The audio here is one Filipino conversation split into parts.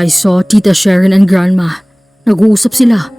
I saw Tita Sharon and Grandma. Nag-uusap sila.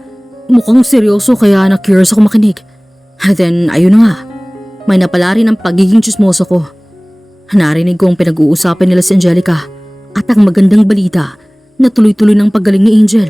Mukhang seryoso kaya na-curious ako makinig. Then, ayun nga. May napala rin ang pagiging chismoso ko. Narinig ko ang pinag-uusapan nila si Angelica at ang magandang balita na tuloy-tuloy ng paggaling ni Angel.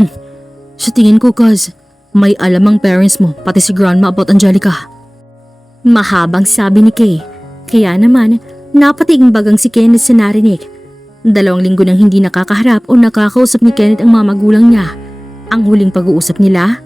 Sa tingin ko, cuz, may alam ang parents mo, pati si grandma about Angelica. Mahabang sabi ni Kay. Kaya naman, napating bagang si Kenneth sa narinig. Dalawang linggo nang hindi nakakaharap o nakakausap ni Kenneth ang mga magulang niya. Ang huling pag-uusap nila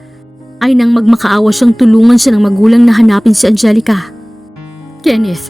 ay nang magmakaawa siyang tulungan siya ng magulang na hanapin si Angelica. Kenneth,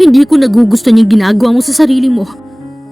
hindi ko nagugustuhan yung ginagawa mo sa sarili mo.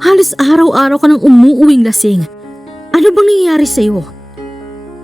Halos araw-araw ka nang umuuwing lasing. Ano bang nangyayari sa'yo?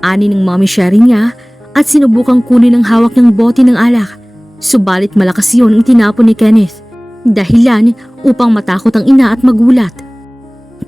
Ani ng mommy sharing niya at sinubukang kunin ang hawak ng bote ng alak. Subalit malakas yun ang tinapon ni Kenneth. Dahilan upang matakot ang ina at magulat.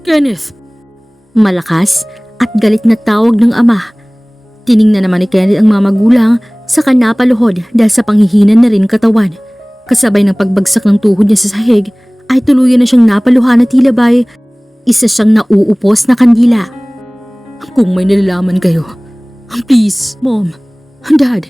Kenneth! Malakas at galit na tawag ng ama. Tiningnan naman ni Kenneth ang mga magulang sa kanapaluhod dahil sa panghihinan na rin katawan. Kasabay ng pagbagsak ng tuhod niya sa sahig ay tuluyan na siyang napaluhan at tila ba'y isa siyang nauupos na kandila. Kung may nalalaman kayo, please, mom, dad,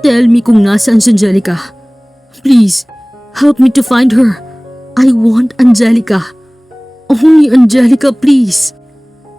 tell me kung nasaan si Angelica. Please, help me to find her. I want Angelica. Only Angelica, please.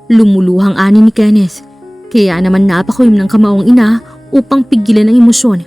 Lumuluhang ani ni Kenneth. Kaya naman napakuyom ng kamaong ina upang pigilan ang emosyon.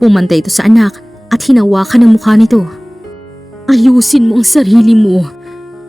Pumantay ito sa anak at hinawakan ang mukha nito. Ayusin mo ang sarili mo.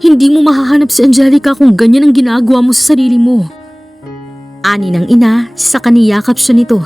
Hindi mo mahahanap si Angelica kung ganyan ang ginagawa mo sa sarili mo. Ani ng ina sa kaniyakap siya nito.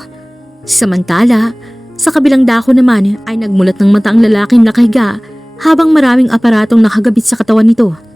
Samantala, sa kabilang dako naman ay nagmulat ng mata ang lalaking nakahiga habang maraming aparatong nakagabit sa katawan nito.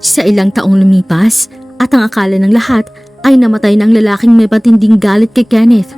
Sa ilang taong lumipas at ang akala ng lahat ay namatay na ang lalaking may patinding galit kay Kenneth.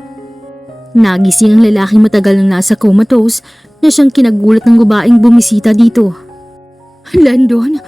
Nagising ang lalaking matagal nang nasa comatose na siyang kinagulat ng babaeng bumisita dito. Landon?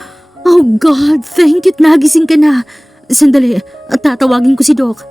Oh God, thank you nagising ka na. Sandali, tatawagin ko si Doc.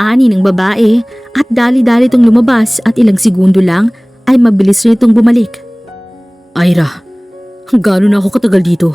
Ani ng babae at dali-dali itong lumabas at ilang segundo lang ay mabilis rin itong bumalik. Ira, gano'n ako katagal dito?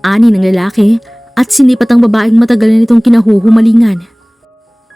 Ani ng lalaki at sinipat ang babaeng matagal na nitong kinahuhumalingan.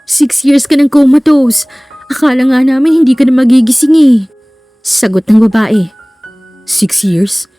Six years ka ng comatose. Akala nga namin hindi ka na magigising eh. Sagot ng babae. Six years?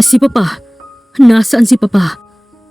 Si Papa. Nasaan si Papa?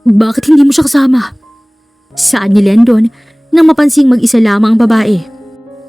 Bakit hindi mo siya kasama? Saan ni Lendon nang mapansing mag-isa lamang ang babae?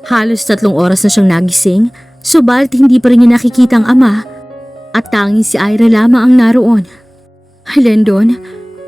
Halos tatlong oras na siyang nagising, subalit hindi pa rin niya nakikita ang ama at tanging si Ira lamang ang naroon. Lendon,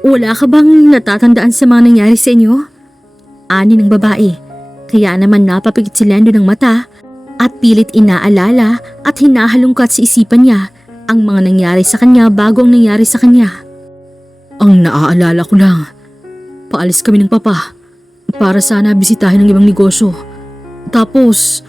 wala ka bang natatandaan sa mga nangyari sa inyo? Ani ng babae. Kaya naman napapikit si Lendon ng mata at pilit inaalala at hinahalungkat sa isipan niya ang mga nangyari sa kanya bago ang nangyari sa kanya. Ang naaalala ko lang, paalis kami ng papa para sana bisitahin ang ibang negosyo. Tapos,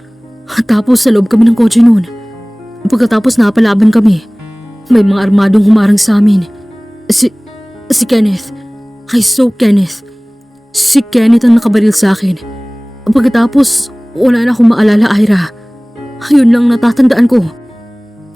tapos sa loob kami ng kotse noon. Pagkatapos napalaban kami, may mga armadong humarang sa amin. Si, si Kenneth. I saw Kenneth. Si Kenneth ang nakabaril sa akin. Pagkatapos, wala na akong maalala, Ira. Ayun lang natatandaan ko.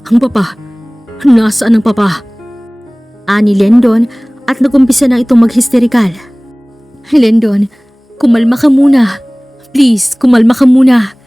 Ang papa. Nasaan ang papa? Ani Lendon at nagumpisa na itong maghisterikal. Lendon, kumalma ka muna. Please, kumalma ka muna.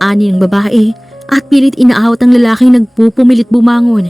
Ani ng babae at pilit inaahot ang lalaking nagpupumilit bumangon.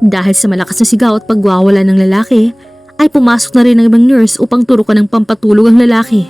Dahil sa malakas na sigaw at pagwawala ng lalaki, ay pumasok na rin ang ibang nurse upang turukan ng pampatulog ang lalaki.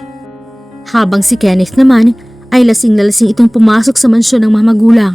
Habang si Kenneth naman ay lasing na lasing itong pumasok sa mansyon ng mga magulang.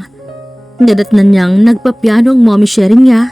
Nadatnan niyang nagpapiano ang mommy sharing niya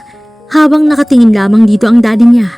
habang nakatingin lamang dito ang daddy niya.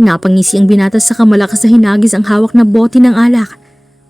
Napangisi ang binata sa kamalakas na hinagis ang hawak na bote ng alak.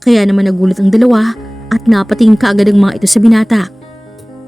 Kaya naman nagulat ang dalawa at napatingin kaagad ang mga ito sa binata.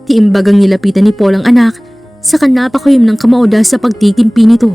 Tiimbagang nilapitan ni Paul ang anak saka napakuyom ng kamao dahil sa pagtitimpi nito.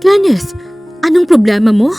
Kenneth, anong problema mo?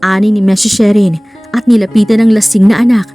Ani ni Messi Sherin at nilapitan ang lasing na anak.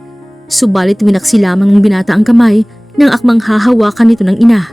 Subalit winaksi lamang ng binata ang kamay nang akmang hahawakan nito ng ina.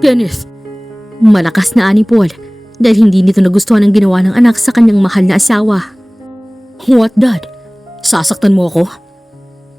Kenneth, malakas na ani Paul dahil hindi nito nagustuhan ang ginawa ng anak sa kanyang mahal na asawa. What dad? Sasaktan mo ako?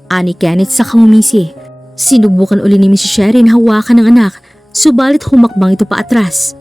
Ani Kenneth sa kamumisi. Sinubukan uli ni Mrs. Sherin hawakan ng anak subalit humakbang ito pa atras.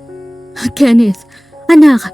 Kenneth, anak,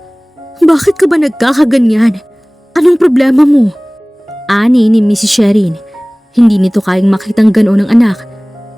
Bakit ka ba nagkakaganyan? Anong problema mo? Ani ni Mrs. Sherin. Hindi nito kayang makitang ganoon ng anak.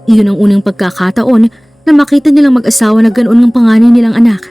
Iyon ang unang pagkakataon na makita nilang mag-asawa na ganoon ng panganay nilang anak.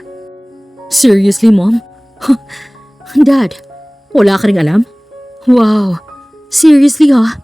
Seriously, Mom? Dad, wala ka rin alam? Wow, seriously ha?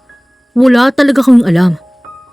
Wala talaga akong alam.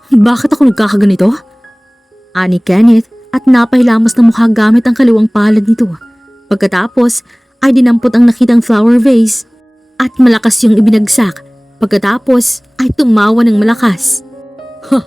Bakit ako nagkakaganito? Ani Kenneth at napahilamos ng mukha gamit ang kaliwang palad nito. Pagkatapos ay dinampot ang nakitang flower vase at malakas yung ibinagsak. Pagkatapos ay tumawa ng malakas. Ha,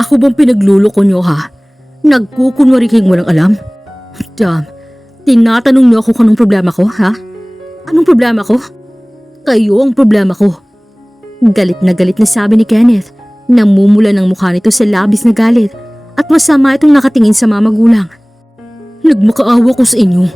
ako bang pinagluloko niyo ha? Nagkukunwari kayong walang alam? Damn, tinatanong niyo ako kung anong problema ko ha? Anong problema ko? Kayo ang problema ko. Galit na galit na sabi ni Kenneth. Namumula ng mukha nito sa labis na galit at masama itong nakatingin sa mga magulang. Nagmakaawa ko sa inyo.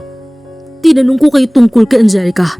Tinanong ko kayo tungkol kay Angelica.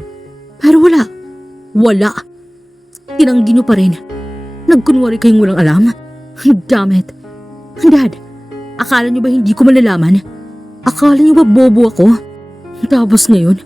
Pero wala. Wala. Tinanggi niyo pa rin. Nagkunwari kayong walang alam. Damn it. Dad, akala niyo ba hindi ko malalaman? Akala niyo ba bobo ako? Tapos ngayon,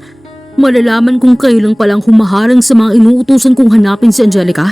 malalaman kung kayo lang palang humaharang sa mga inuutusan kong hanapin si Angelica?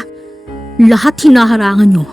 Lahat hinaharangan niyo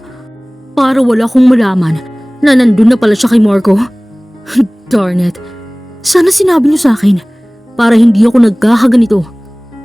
para wala kong malaman na nandun na pala siya kay Marco. Darn it. Sana sinabi niyo sa akin para hindi ako nagkakaganito.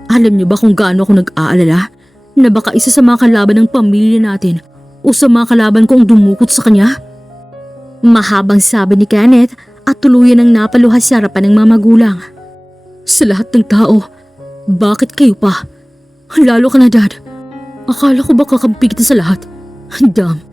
Alam niyo ba kung gaano ako nag-aalala na baka isa sa mga kalaban ng pamilya natin o sa mga kalaban kong dumukot sa kanya? Mahabang sabi ni Kenneth at tuluyan ng napaluhas sa harapan ng mga magulang. Sa lahat ng tao, bakit kayo pa? Lalo ka na dad. Akala ko ba kakampi kita sa lahat? Damn,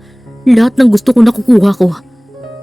lahat ng gusto ko nakukuha ko.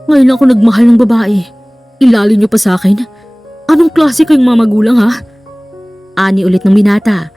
Ngayon ako nagmahal ng babae. Ilalo niyo pa sa akin? Anong klase kayong mga magulang ha? Ani ulit ng binata.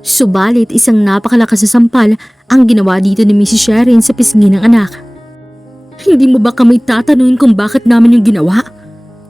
Subalit isang napakalakas na sampal ang ginawa dito ni Mrs. Sharon sa pisngi ng anak. Hindi mo ba kami tatanungin kung bakit namin yung ginawa?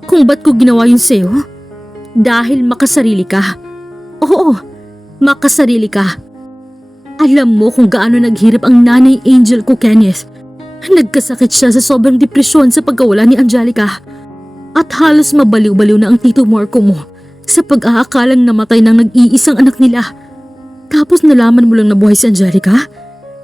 Kung ba't ko ginawa yun sa'yo? Dahil makasarili ka. Oo, makasarili ka. Alam mo kung gaano naghirap ang nanay Angel ko, Kenneth. Nagkasakit siya sa sobrang depresyon sa pagkawala ni Angelica. At halos mabaliw-baliw na ang tito Marco mo sa pag-aakalang namatay ng nag-iisang anak nila. Tapos nalaman mo lang na buhay si Angelica?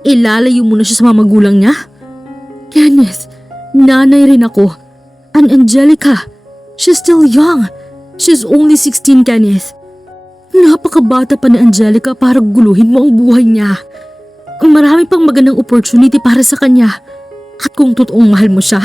Ilalayo mo na siya sa mga magulang niya? Kenneth, nanay rin ako. And Angelica, she's still young. She's only 16, Kenneth. Napakabata pa ni Angelica para guluhin mo ang buhay niya. Marami pang magandang opportunity para sa kanya. At kung totoong mahal mo siya,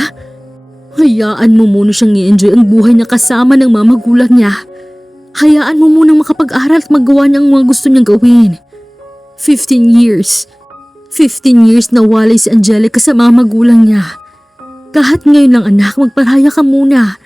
hayaan mo muna siyang i-enjoy ang buhay niya kasama ng mga magulang niya. Hayaan mo munang makapag-aral at magawa niya ang mga gusto niyang gawin. 15 years. 15 years na walay si Angelica sa mga magulang niya. Kahit ngayon lang anak, magparaya ka muna.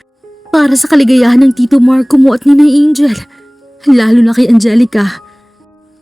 Para sa kaligayahan ng Tito Marco mo at Ninay Angel. Lalo na kay Angelica.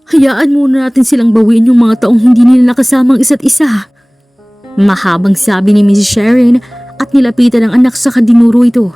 Hayaan muna natin silang bawiin yung mga taong hindi nila nakasamang isa't isa. Mahabang sabi ni Mrs. Sharon at nilapitan ng anak sa kadinuro ito.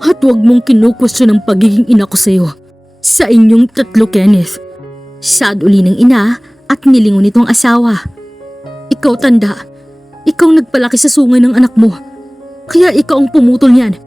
At huwag mong kinukwestiyon ang pagiging ina ko sa'yo. Sa inyong tatlo, Kenneth. Sad uli ng ina at nilingon nitong asawa. Ikaw tanda. Ikaw nagpalaki sa sungay ng anak mo. Kaya ikaw ang pumutol niyan.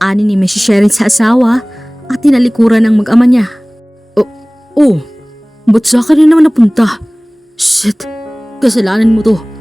Ani ni Mrs. Sharon sa asawa at tinalikuran ng mag-ama niya. Oh, oh, ba't sa akin na naman napunta? Shit, kasalanan mo to.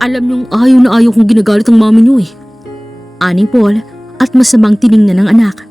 Alam niyong ayaw na ayaw kong ginagalit ang mami niyo eh. Ani Paul at masamang tiningnan ng anak.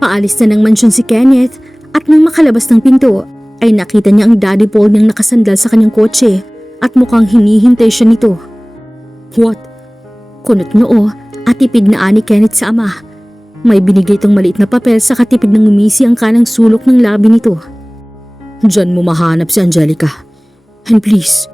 Paalis na ng mansyon si Kenneth at nang makalabas ng pinto ay nakita niya ang daddy Paul niyang nakasandal sa kanyang kotse at mukhang hinihintay siya nito. What? Kunot noo at tipid na ani Kenneth sa ama. May binigay itong maliit na papel sa katipid ng umisi ang kanang sulok ng labi nito. Diyan mo mahanap si Angelica. And please,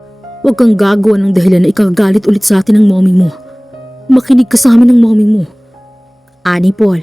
huwag kang gagawa ng dahilan na ikagalit ulit sa atin ng mommy mo. Makinig ka sa amin ng mommy mo. Ani Paul.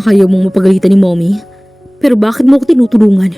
Ayaw mong mapagalitan ni mommy, pero bakit mo ako tinutulungan?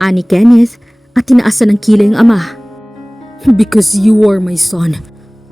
Ani Kenneth at tinaasan ng kilay ang ama. Because you are my son.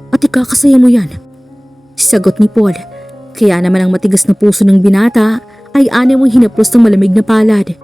At ikakasaya mo yan. Sagot ni Paul. Kaya naman ang matigas na puso ng binata ay ani mong hinaplos ng malamig na palad.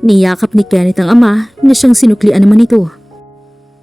Niyakap ni Kenneth ang ama na siyang sinuklian naman ito.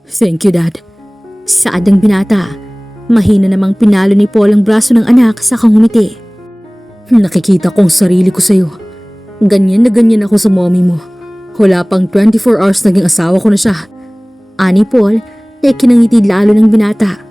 Thank you, Dad. Saad ang binata. Mahina namang pinalo ni Paul ang braso ng anak sa kangumiti. Nakikita ko ang sarili ko sa'yo. Ganyan na ganyan ako sa mommy mo. Wala pang 24 hours naging asawa ko na siya. Ani Paul, ay kinangiti lalo ng binata.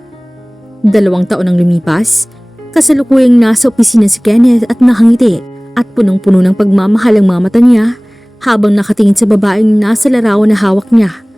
Dalawang taon ang lumipas, kasalukuyang nasa opisina si Kenneth at nakangiti at punong-puno ng pagmamahal ang mga mata niya habang nakatingin sa babaeng nasa larawan na hawak niya.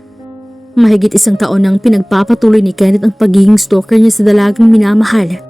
Mahigit isang taon nang pinagpapatuloy ni Kenneth ang pagiging stalker niya sa dalagang minamahal.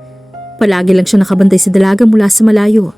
Palagi lang siya nakabantay sa dalaga mula sa malayo.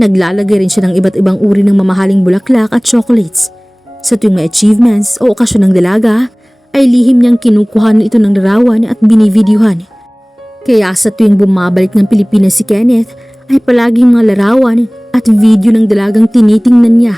Naglalagay rin siya ng iba't ibang uri ng mamahaling bulaklak at chocolates. Sa tuwing may achievements o okasyon ng dalaga, ay lihim niyang kinukuhan ito ng larawan at binivideohan. Kaya sa tuwing bumabalik ng Pilipinas si Kenneth, ay palaging mga larawan at video ng dalagang tinitingnan niya.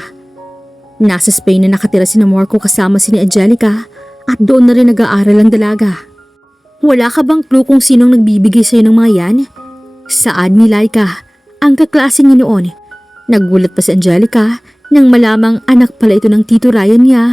Nasa Spain na nakatira si Marco kasama si ni Angelica at doon na rin nag-aaral ang dalaga. Wala ka bang clue kung sinong nagbibigay sa'yo ng mga yan? Saad ni Laika, ang kaklase niya noon. Nagulat pa si Angelica nang malamang anak pala ito ng tito Ryan niya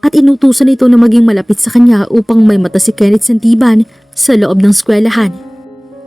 at inutusan ito na maging malapit sa kanya upang may mata si Kenneth Santiban sa loob ng eskwelahan.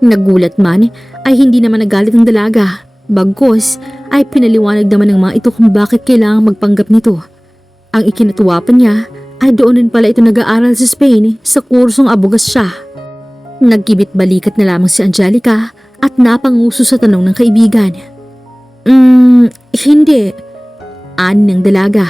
Nagulat man ay hindi naman nagalit ang dalaga. Bagkos ay pinaliwanag naman ng mga ito kung bakit kailangang magpanggap nito. Ang ikinatuwa pa niya ay doon rin pala ito nag-aaral sa Spain sa kursong abugas siya. Nagkibit balikat na lamang si Angelica at napanguso sa tanong ng kaibigan. Hmm, hindi. Ani ng dalaga.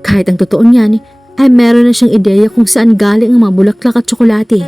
Kahit ang totoo niyan ay meron na siyang ideya kung saan galing ang mga bulaklak at tsokolate.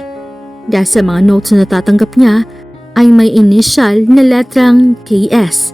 Dahil sa mga notes na natatanggap niya ay may initial na letrang KS.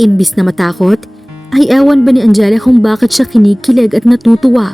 Imbis na matakot, ay ewan ba ni Angela kung bakit siya kinikilig at natutuwa.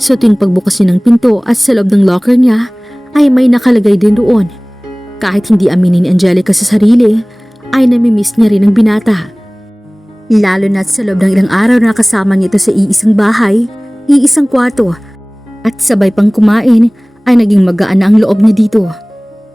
So tuwing pagbukas niya ng pinto at sa loob ng locker niya ay may nakalagay din doon. Kahit hindi aminin ni Angelica sa sarili, ay namimiss niya rin ang binata. Lalo na't sa loob ng ilang araw na kasama niya ito sa iisang bahay, iisang kwarto, at sabay pang kumain ay naging magaan na ang loob niya dito.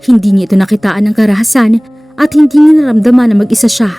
Hindi niya ito nakitaan ng karahasan at hindi niya naramdaman na mag-isa siya.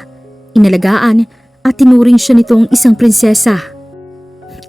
Inalagaan at tinuring siya nitong isang prinsesa.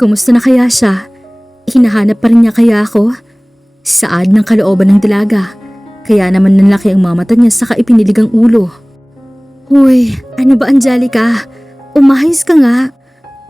Kumusta na kaya siya? Hinahanap pa rin niya kaya ako? Saad ng kalooban ng dalaga. Kaya naman nanlaki ang mga mata niya saka ipinilig ang ulo. Uy, ano ba Angelica? Umahis ka nga.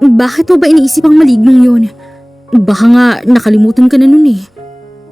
Bakit mo ba iniisip ang malignong yun? Baka nga nakalimutan ka na nun eh.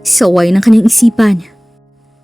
Saway ng kanyang isipan.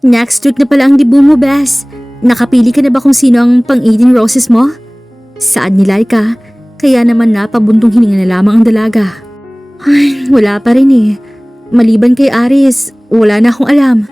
Next week na pala ang debut mo, Bess. Nakapili ka na ba kung sino ang pang-18 roses mo? Saad ni Laika, kaya naman napabuntong hininga na lamang ang dalaga. Ay, wala pa rin eh. Maliban kay Aris, wala na akong alam.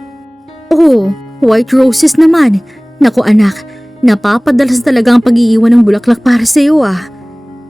Oh, white roses naman. Naku anak, napapadalas talaga ang pag-iiwan ng bulaklak para sa iyo ah.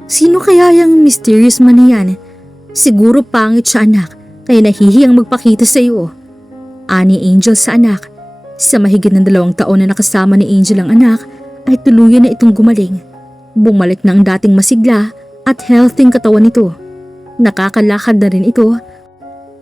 Sino kaya yung mysterious man na yan? Siguro pangit siya anak, kaya nahihiyang magpakita sa iyo. Ani Angel sa anak. Sa mahigit ng dalawang taon na nakasama ni Angel ang anak, ay tuluyan na itong gumaling. Bumalik na ang dating masigla at healthy katawan nito. Nakakalakad na rin ito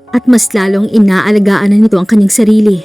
at mas lalong inaalagaan na nito ang kanyang sarili.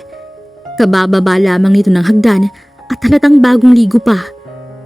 Kabababa lamang nito ng hagdan at halatang bagong ligo pa.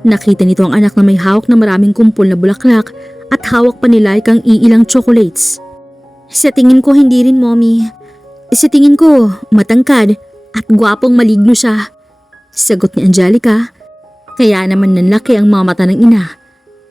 Nakita nito ang anak na may hawak na maraming kumpol na bulaklak at hawak pa ni Laika ang iilang chocolates. Sa tingin ko hindi rin, mommy. Sa tingin ko, matangkad at gwapong maligno siya. Sagot ni Angelica. Kaya naman nanlaki ang mga mata ng ina.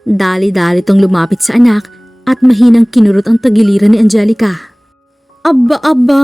Dali-dali tong lumapit sa anak at mahinang kinurot ang tagiliran ni Angelica. Aba, aba,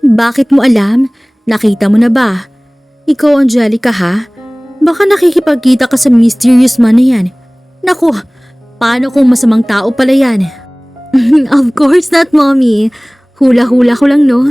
bakit mo alam? Nakita mo na ba? Ikaw, Angelica ha? Baka nakikipagkita ka sa mysterious man na yan. Naku, paano kung masamang tao pala yan? of course not, mommy. Hula-hula ko lang, no?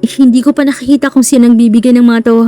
Eh, hindi ko pa nakikita kung sino ang bibigyan ng mga to.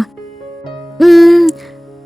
Hmm,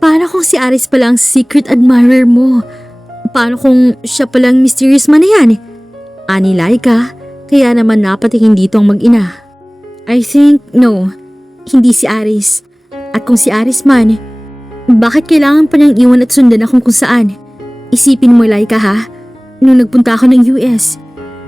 paano kung si Aris pala ang secret admirer mo? Paano kung siya palang mysterious man na yan? Ani Laika, kaya naman napatingin dito ang mag-ina. I think, no, hindi si Aris. At kung si Aris man, bakit kailangan pa niyang iwan at sundan akong kung saan? Isipin mo, Laika ha, nung nagpunta ako ng US,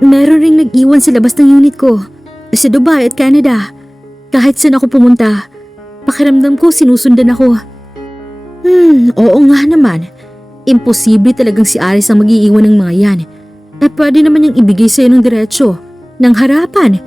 meron ring nag-iwan sa labas ng unit ko. Sa Dubai at Canada. Kahit saan ako pumunta, pakiramdam ko sinusundan ako. Hmm, oo nga naman. Imposible talagang si Aris ang mag-iiwan ng mga yan. At pwede naman niyang ibigay sa'yo ng diretsyo, ng harapan.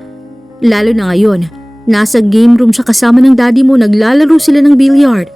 Lalo na ngayon, nasa game room siya kasama ng daddy mo naglalaro sila ng billiard.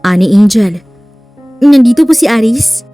Ani Angel. Nandito po si Aris?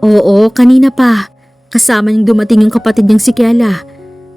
Oo, kanina pa. Kasama niyang dumating yung kapatid niyang si Kiala.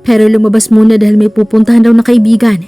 Pero lumabas muna dahil may pupuntahan daw na kaibigan.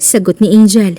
Sagot ni Angel.